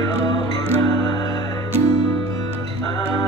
your eyes.